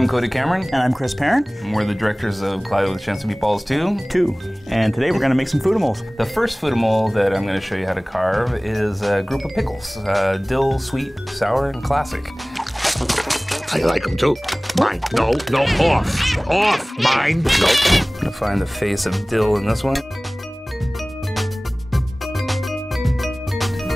I'm Cody Cameron, And I'm Kris Pearn, and we're the directors of Cloudy with a Chance to of Meatballs 2. too. And today we're going to make some foodimals. The first foodimal that I'm going to show you how to carve is a group of pickles uh, dill, sweet, sour, and classic. I like them too. Mine. No, no, off. Off. Mine. No. I'm going to find the face of dill in this one.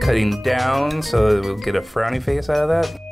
Cutting down so that we'll get a frowny face out of that.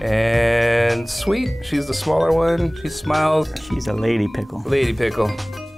And sweet, she's the smaller one. She smiles. She's a lady pickle. Lady pickle.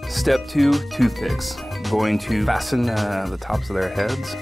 Step two, toothpicks. Going to fasten uh, the tops of their heads.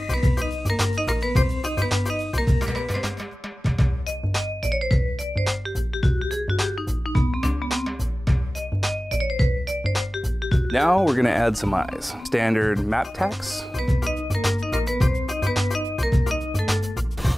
Now we're gonna add some eyes. Standard map tacks.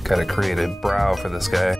Gotta create a brow for this guy.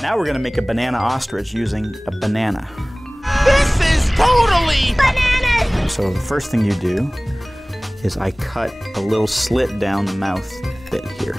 Now we're going to make a banana ostrich using a banana. This is totally bananas. So the first thing you do is I cut a little slit down the mouth bit here.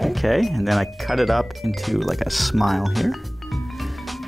Okay, and then I cut it up into like a smile here.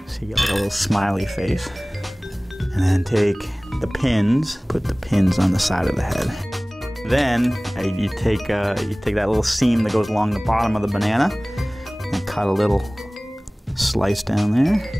So you get like a little smiley face. And then take the pins, put the pins on the side of the head. Then uh, you take uh, you take that little seam that goes along the bottom of the banana and cut a little slice down there.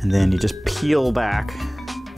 And then you just peel back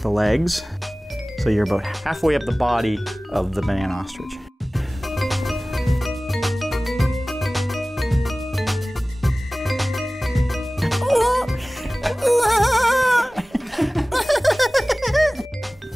the legs. So you're about halfway up the body of the banana ostrich.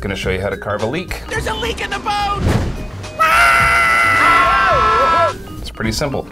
Gonna show you how to carve a leek. There's a leak in the boat. It's pretty simple.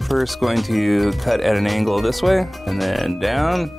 First, going to cut at an angle this way and then down.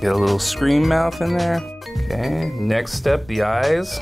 Get a little scream mouth in there. Okay, next step, the eyes.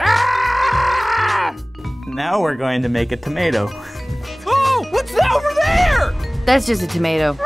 Ah! Now we're going to make a tomato. Oh, what's that over there? That's just a tomato.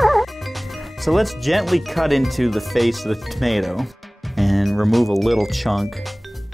So let's gently cut into the face of the tomato and remove a little chunk.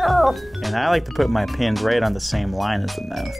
And I like to put my pins right on the same line as the mouth.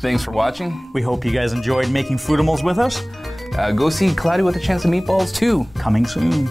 Thanks for watching. We hope you guys enjoyed making foodimals with us. Uh, go see Cloudy with a Chance of Meatballs too. Coming soon.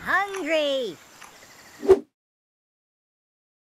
Hungry.